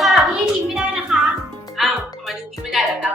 เดี๋ยวค่ะ พี่ทิ้งไม่ได้นะคะ อ้าวทำไมถึงทิ้งไม่ได้ล่ะครับ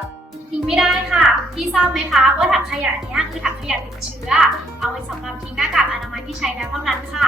ทิ้งไม่ได้ค่ะ พี่ทราบไหมคะว่าถังขยะเนี้ยคือถังขยะติดเชื้อ เอาไว้สำหรับทิ้งหน้ากากอนามัยที่ใช้แล้วเท่านั้นค่ะ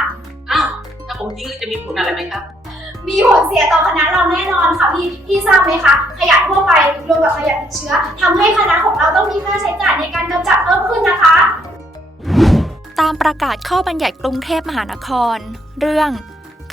อ้าวถ้าผมทิ้งแล้วจะมีผลอะไรไหมครับ มีผลเสียต่อคณะเราแน่นอนค่ะพี่ พี่ทราบไหมคะขยะทั่วไปรวมกับขยะติดเชื้อทำให้คณะของเราต้องมีค่าใช้จ่ายในการกำจัดเพิ่มขึ้นนะคะ ตามประกาศข้อบัญญัติกรุงเทพมหานคร เรื่อง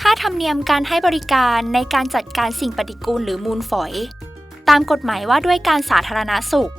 ค่าธรรมเนียมการให้บริการในการจัดการสิ่งปฏิกูลหรือมูลฝอย ตามกฎหมายว่าด้วยการสาธารณสุข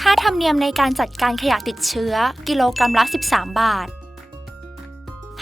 ค่าธรรมเนียมในการจัดการขยะติดเชื้อ กิโลกรัมละ 13 บาท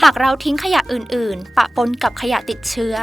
หากเราทิ้งขยะอื่น ๆ ปะปนกับขยะติดเชื้อ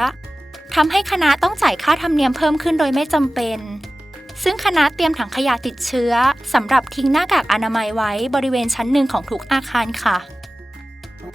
ทำให้คณะต้องจ่ายค่าธรรมเนียมเพิ่มขึ้นโดยไม่จำเป็น ซึ่งคณะเตรียมถังขยะติดเชื้อสำหรับทิ้งหน้ากากอนามัยไว้บริเวณชั้นหนึ่งของทุกอาคารค่ะ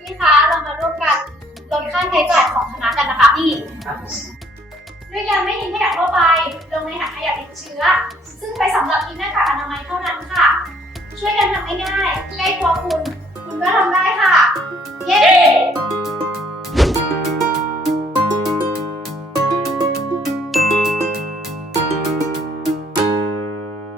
พี่คะเรามาร่วมกัน ลดค่าใช้จ่ายของคณะกันนะคะพี่ด้วยการไม่ทิ้งขยะทั่วไป ลงในถังขยะติดเชื้อ ซึ่งไปสำหรับทิ้งหน้ากากอนามัยเท่านั้นค่ะ ช่วยกันทำง่ายๆใกล้ตัวคุณ คุณก็ทำได้ค่ะ เย้